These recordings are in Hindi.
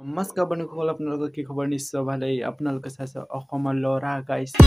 নমস্কাৰ বন্ধুসকল আপোনালোকৰ কি খবৰ নিশ্চয় ভালেই আপোনালোকে চাইছে অসমৰ ল'ৰা গাইছে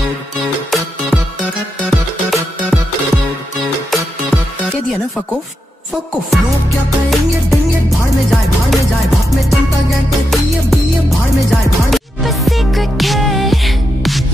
कह दिया ना फकोफ फकोफ लोग क्या कहेंगे देंगे भाड़ में जाए भाड़ में जाए भाग में चलता गया कहती है बीए भाड़ में जाए भाड़ में a secret kid.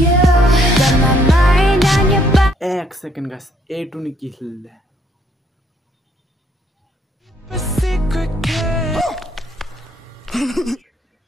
You got my mind on your body. এক ছেকেণ্ড গাইছ এইটো নেকি খেলিলে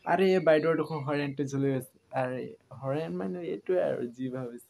আৰে এই বাইদেউৰ দেখোন হৰেণটো জ্বলি আছে আৰে হৰেণ মানে এইটোৱে আৰু যি ভাবিছে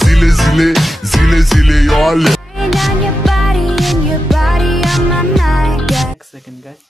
zile zile zile zile yo alle Mind on your body and your body on my mind. Yeah. এক ছেকেণ্ড গাইছ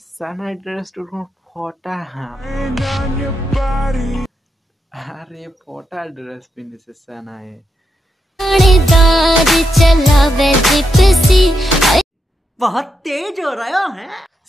চানাই ড্ৰেছটো দেখোন ফটা হাঁহ আৰে ফটা ড্ৰেছ পিন্ধিছে চানায়ে थानेदार चलावे जिप्सी बहुत तेज हो रहा है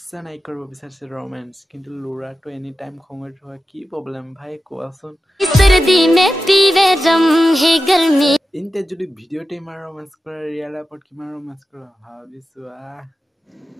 চানাই কৰিব বিচাৰিছে ৰোমেন্স কিন্তু ল'ৰাটো এনি টাইম খঙত হোৱা কি প্ৰব্লেম ভাই কোৱাচোন सर्दी में पीवे रम है गर्मी ইনতে যদি ভিডিঅ'তে ইমান ৰোমেন্স কৰে ৰিয়েল লাইফত কিমান ৰোমেন্স কৰে ভাবিছো আহ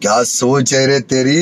क्या सोच है रे तेरी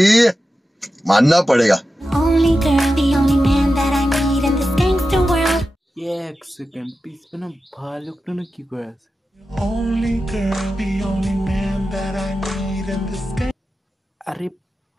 मानना पड़ेगा Only girl, the only man that I need in this gangster world. এক ছেকেণ্ড পিছপিনে ভালুকটোনো কি কৰি আছে আৰে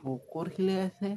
पोकोर खिले ऐसे?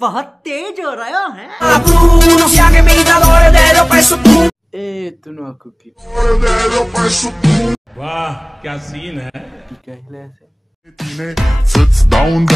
बहुत तेज हो रहा है ए तुनो कुकी वाह क्या सीन है? क्या खिले ऐसे? Sits down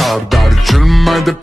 chill the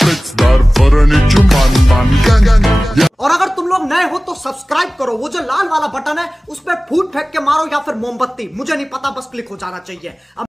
और अगर तुम लोग नए हो तो सब्सक्राइब करो। वो जो लाल वाला बटन है उस पर फूट फेंक के मारो या फिर मोमबत्ती। मुझे नहीं पता बस क्लिक हो जाना चाहिए। अब